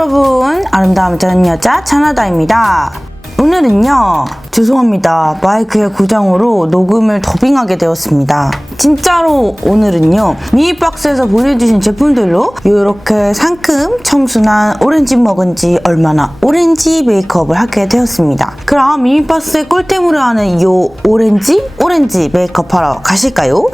여러분 아름다움 저는 여자 차나다입니다 오늘은요 죄송합니다. 마이크의 고장으로 녹음을 더빙하게 되었습니다. 진짜로 오늘은요 미니박스에서 보내주신 제품들로 이렇게 상큼 청순한 오렌지 먹은 지 얼마나 오렌지 메이크업을 하게 되었습니다. 그럼 미니박스의 꿀템으로 하는 이 오렌지 오렌지 메이크업 하러 가실까요?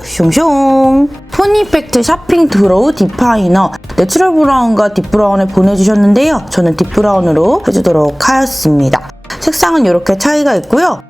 숑숑 토니팩트 샤핑 드로우 디파이너 내추럴 브라운과 딥브라운을 보내주셨는데요. 저는 딥브라운으로 해주도록 하였습니다 색상은 이렇게 차이가 있고요.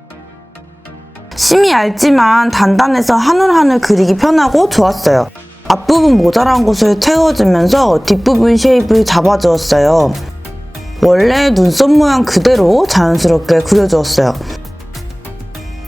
심이 얇지만 단단해서 한올 한올 그리기 편하고 좋았어요. 앞부분 모자란 곳을 채워주면서 뒷부분 쉐입을 잡아주었어요. 원래 눈썹 모양 그대로 자연스럽게 그려주었어요.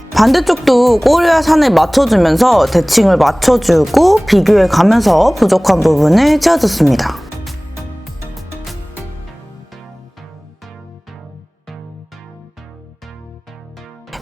반대쪽도 꼬리와 산을 맞춰주면서 대칭을 맞춰주고 비교해 가면서 부족한 부분을 채워줬습니다.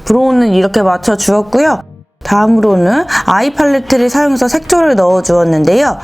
브로우는 이렇게 맞춰 주었고요. 다음으로는 아이 팔레트를 사용해서 색조를 넣어 주었는데요.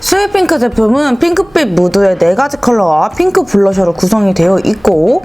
스웨핑크 제품은 핑크빛 무드의 4가지 컬러와 핑크 블러셔로 구성이 되어 있고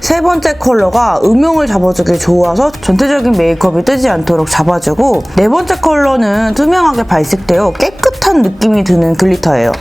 세 번째 컬러가 음영을 잡아주기 좋아서 전체적인 메이크업이 뜨지 않도록 잡아주고 네 번째 컬러는 투명하게 발색되어 깨끗한 느낌이 드는 글리터예요.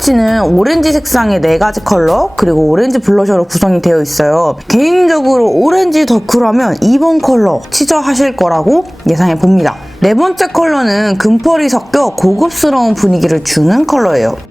헬로피치는 오렌지 색상의 4가지 컬러 그리고 오렌지 블러셔로 구성이 되어 있어요. 개인적으로 오렌지 덕후라면 2번 컬러 치저하실 거라고 예상해 봅니다. 네 번째 컬러는 금펄이 섞여 고급스러운 분위기를 주는 컬러예요.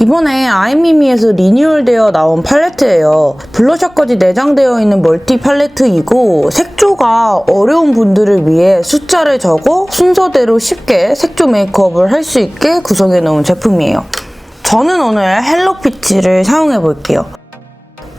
이번에 아이미미에서 리뉴얼되어 나온 팔레트예요. 블러셔까지 내장되어 있는 멀티 팔레트이고 색조가 어려운 분들을 위해 숫자를 적어 순서대로 쉽게 색조 메이크업을 할 수 있게 구성해 놓은 제품이에요. 저는 오늘 헬로피치를 사용해 볼게요.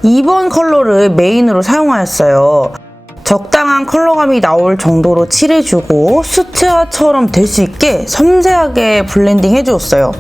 2번 컬러를 메인으로 사용하였어요. 적당한 컬러감이 나올 정도로 칠해주고 수채화처럼 될 수 있게 섬세하게 블렌딩 해주었어요.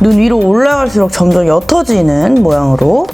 눈 위로 올라갈수록 점점 옅어지는 모양으로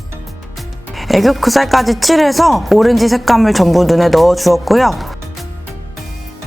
애교크살까지 칠해서 오렌지 색감을 전부 눈에 넣어주었고요.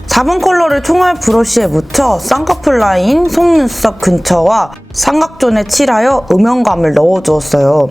4번 컬러를 총알 브러쉬에 묻혀 쌍꺼풀 라인, 속눈썹 근처와 삼각존에 칠하여 음영감을 넣어주었어요.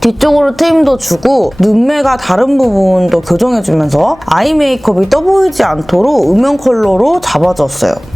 뒤쪽으로 트임도 주고 눈매가 다른 부분도 교정해주면서 아이 메이크업이 떠보이지 않도록 음영 컬러로 잡아줬어요.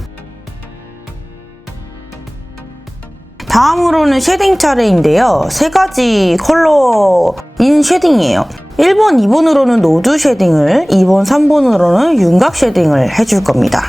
다음으로는 쉐딩 차례인데요. 세 가지 컬러인 쉐딩이에요. 1번, 2번으로는 노드 쉐딩을, 2번, 3번으로는 윤곽 쉐딩을 해줄 겁니다.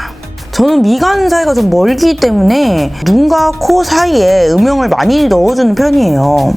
저는 미간 사이가 좀 멀기 때문에 눈과 코 사이에 음영을 많이 넣어주는 편이에요.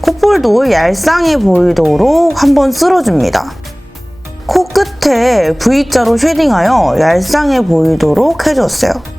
콧볼도 얄쌍해 보이도록 한번 쓸어줍니다. 코 끝에 V자로 쉐딩하여 얄쌍해 보이도록 해줬어요.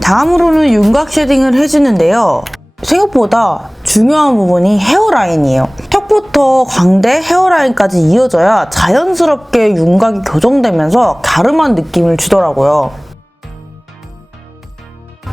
다음으로는 윤곽 쉐딩을 해주는데요. 생각보다 중요한 부분이 헤어라인이에요. 턱부터 광대 헤어라인까지 이어져야 자연스럽게 윤곽이 교정되면서 갸름한 느낌을 주더라고요.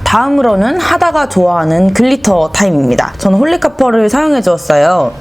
다음으로는 하다가 좋아하는 글리터 타임입니다. 저는 홀리카퍼를 사용해 주었어요.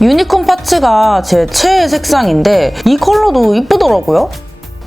유니콘 파츠가 제 최애 색상인데 이 컬러도 이쁘더라고요.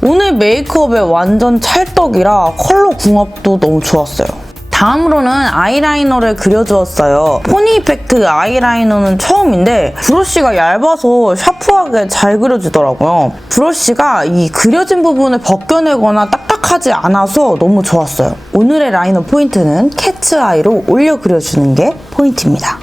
오늘 메이크업에 완전 찰떡이라 컬러 궁합도 너무 좋았어요. 다음으로는 아이라이너를 그려주었어요. 포니 이펙트 아이라이너는 처음인데 브러쉬가 얇아서 샤프하게 잘 그려지더라고요. 브러쉬가 이 그려진 부분을 벗겨내거나 딱딱하지 않아서 너무 좋았어요. 오늘의 라이너 포인트는 캐츠 아이로 올려 그려주는 게 포인트입니다.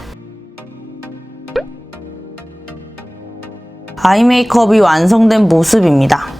아이 메이크업이 완성된 모습입니다.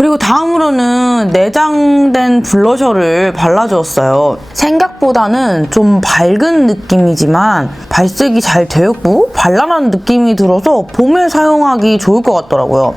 그리고 다음으로는 내장된 블러셔를 발라주었어요. 생각보다는 좀 밝은 느낌이지만 발색이 잘 되었고 발랄한 느낌이 들어서 봄에 사용하기 좋을 것 같더라고요.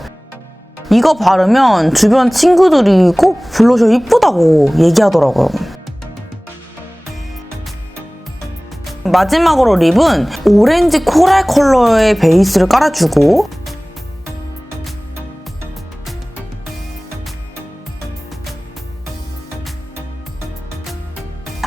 이거 바르면 주변 친구들이 꼭 블러셔 이쁘다고 얘기하더라고요. 마지막으로 립은 오렌지 코랄 컬러의 베이스를 깔아주고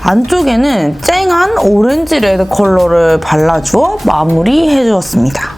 안쪽에는 쨍한 오렌지 레드 컬러를 발라주어 마무리해주었습니다.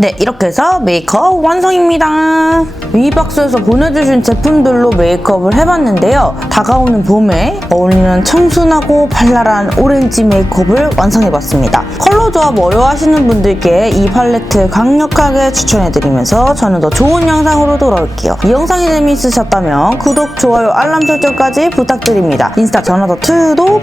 네, 이렇게 해서 메이크업 완성입니다. 위박스에서 보내주신 제품들로 메이크업을 해봤는데요. 다가오는 봄에 어울리는 청순하고 발랄한 오렌지 메이크업을 완성해봤습니다. 컬러 조합 어려워하시는 분들께 이 팔레트 강력하게 추천해드리면서 저는 더 좋은 영상으로 돌아올게요. 이 영상이 재미있으셨다면 구독, 좋아요, 알람 설정까지 부탁드립니다. 인스타 전화더2도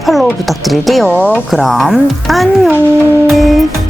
팔로우 부탁드릴게요. 그럼 안녕!